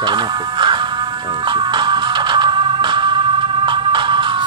Caramazo.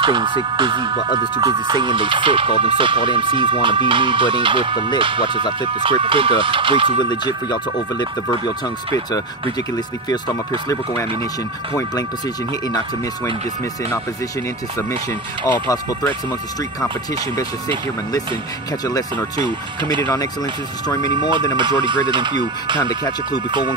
Staying sick, busy, while others too busy saying they sick. All them so-called MCs wanna be me, but ain't worth the lick. Watch as I flip the script quicker. Way too illegit for y'all to overlip the verbal tongue spitter. Ridiculously fierce, storm pierce lyrical ammunition. Point blank precision, hitting not to miss when dismissing opposition into submission. All possible threats amongst the street competition. Best to sit here and listen, catch a lesson or two. Committed on excellence is destroying many more than a majority greater than few. Time to catch a clue before one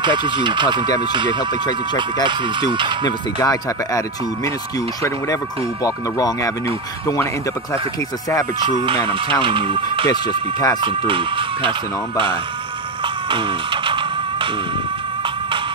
catches you. Causing damage to your health like tragic traffic accidents do. Never say die type of attitude. Minuscule, shredding whatever crew, balking the wrong avenue. Don't want to end up a classic case of savage true. Man, I'm telling you, best just be passing through. Passing on by. Mm. Mm.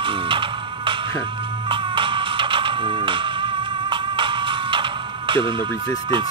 Mm. mm. Feeling the resistance,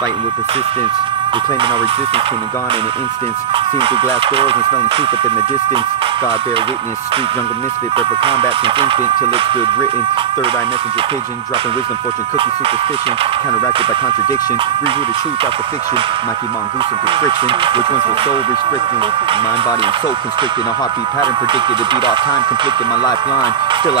fighting with persistence, reclaiming our existence, came and gone in an instance. Seeing through glass doors and smelling truth up in the distance. God bear witness, street jungle misfit, bred for combat since infant till it's good written. Third eye messenger pigeon, dropping wisdom, fortune, cookie, superstition, counteracted by contradiction. Rerooted truth out after fiction, Mikey mongoose and constriction, which ones were soul restricting. Mind, body, and soul constricting. A heartbeat pattern predicted to beat off time, conflicted my lifeline. Still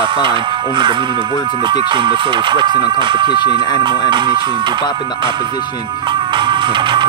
I find only the meaning of words in the diction. The soul is flexing on competition, animal ammunition, bebop the opposition.